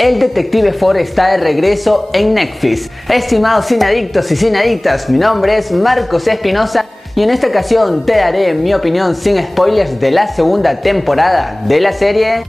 El Detective Ford está de regreso en Netflix. Estimados adictos y adictas, mi nombre es Marcos Espinosa y en esta ocasión te daré mi opinión sin spoilers de la segunda temporada de la serie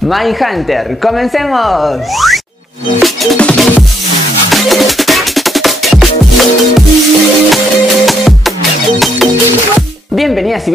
Mindhunter. ¡Comencemos!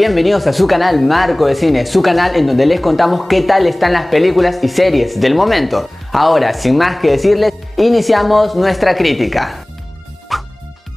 Bienvenidos a su canal Marco de Cine, su canal en donde les contamos qué tal están las películas y series del momento. Ahora, sin más que decirles, iniciamos nuestra crítica.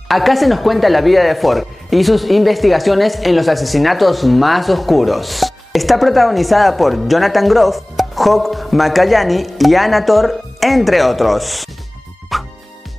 Acá se nos cuenta la vida de Ford y sus investigaciones en los asesinatos más oscuros. Está protagonizada por Jonathan Groff, Hawk Makayani y Anna entre otros.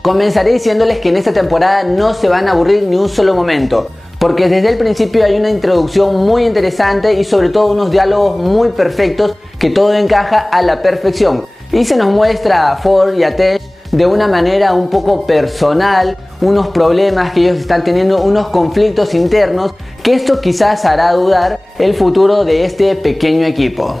Comenzaré diciéndoles que en esta temporada no se van a aburrir ni un solo momento porque desde el principio hay una introducción muy interesante y sobre todo unos diálogos muy perfectos que todo encaja a la perfección. Y se nos muestra a Ford y a Tesh de una manera un poco personal, unos problemas que ellos están teniendo, unos conflictos internos, que esto quizás hará dudar el futuro de este pequeño equipo.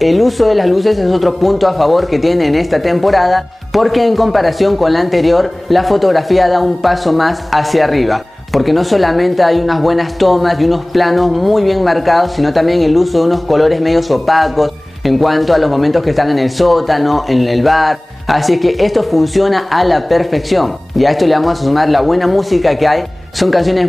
El uso de las luces es otro punto a favor que tiene en esta temporada, porque en comparación con la anterior, la fotografía da un paso más hacia arriba porque no solamente hay unas buenas tomas y unos planos muy bien marcados, sino también el uso de unos colores medios opacos en cuanto a los momentos que están en el sótano, en el bar. Así que esto funciona a la perfección. Y a esto le vamos a sumar la buena música que hay. Son canciones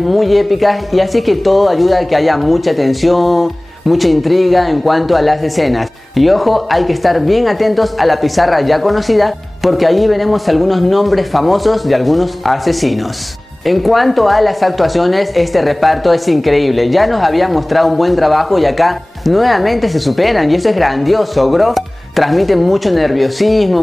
muy épicas y así que todo ayuda a que haya mucha tensión, mucha intriga en cuanto a las escenas. Y ojo, hay que estar bien atentos a la pizarra ya conocida porque allí veremos algunos nombres famosos de algunos asesinos. En cuanto a las actuaciones, este reparto es increíble. Ya nos había mostrado un buen trabajo y acá nuevamente se superan y eso es grandioso. Groff transmite mucho nerviosismo,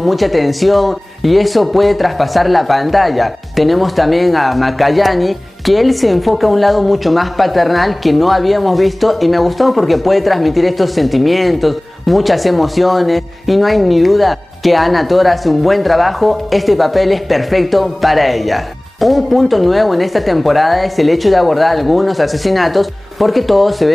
mucha tensión y eso puede traspasar la pantalla. Tenemos también a Makayani que él se enfoca a un lado mucho más paternal que no habíamos visto y me gustó porque puede transmitir estos sentimientos, muchas emociones y no hay ni duda que Ana Tora hace un buen trabajo, este papel es perfecto para ella. Un punto nuevo en esta temporada es el hecho de abordar algunos asesinatos porque todo se ve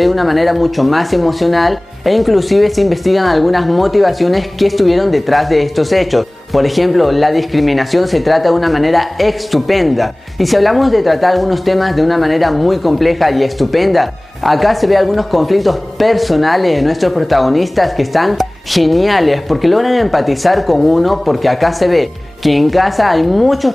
de una manera mucho más emocional e inclusive se investigan algunas motivaciones que estuvieron detrás de estos hechos. Por ejemplo, la discriminación se trata de una manera estupenda. Y si hablamos de tratar algunos temas de una manera muy compleja y estupenda, acá se ve algunos conflictos personales de nuestros protagonistas que están geniales porque logran empatizar con uno porque acá se ve que en casa hay muchos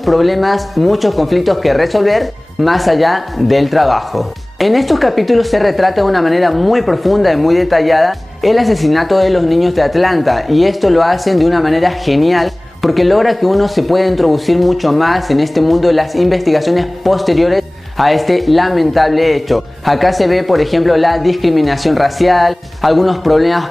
problemas, muchos conflictos que resolver más allá del trabajo. En estos capítulos se retrata de una manera muy profunda y muy detallada el asesinato de los niños de Atlanta y esto lo hacen de una manera genial porque logra que uno se pueda introducir mucho más en este mundo de las investigaciones posteriores a este lamentable hecho. Acá se ve, por ejemplo, la discriminación racial, algunos problemas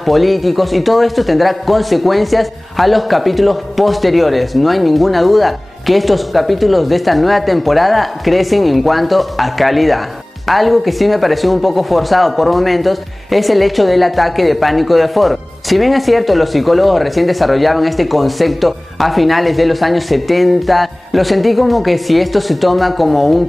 políticos y todo esto tendrá consecuencias a los capítulos posteriores. No hay ninguna duda que estos capítulos de esta nueva temporada crecen en cuanto a calidad. Algo que sí me pareció un poco forzado por momentos es el hecho del ataque de pánico de Ford. Si bien es cierto, los psicólogos recién desarrollaban este concepto a finales de los años 70, lo sentí como que si esto se toma como un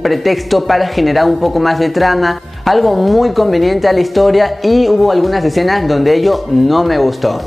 pretexto para generar un poco más de trama, algo muy conveniente a la historia y hubo algunas escenas donde ello no me gustó.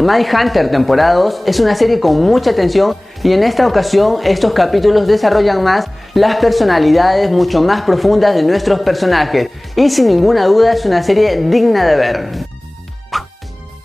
My Hunter temporada 2 es una serie con mucha tensión y en esta ocasión estos capítulos desarrollan más las personalidades mucho más profundas de nuestros personajes y sin ninguna duda es una serie digna de ver.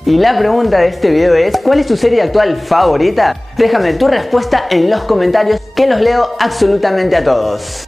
Y la pregunta de este video es, ¿cuál es tu serie actual favorita? Déjame tu respuesta en los comentarios que los leo absolutamente a todos.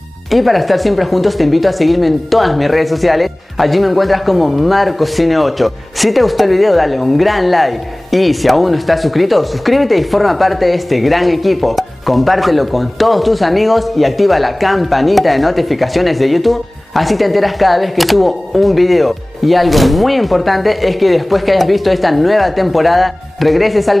Y para estar siempre juntos te invito a seguirme en todas mis redes sociales. Allí me encuentras como MarcosCine8. Si te gustó el video dale un gran like. Y si aún no estás suscrito, suscríbete y forma parte de este gran equipo. Compártelo con todos tus amigos y activa la campanita de notificaciones de YouTube Así te enteras cada vez que subo un video. Y algo muy importante es que después que hayas visto esta nueva temporada, regreses al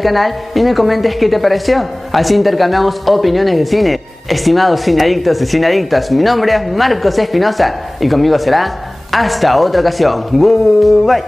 canal y me comentes qué te pareció. Así intercambiamos opiniones de cine. Estimados cineadictos y cineadictas, mi nombre es Marcos Espinosa y conmigo será hasta otra ocasión. Goodbye.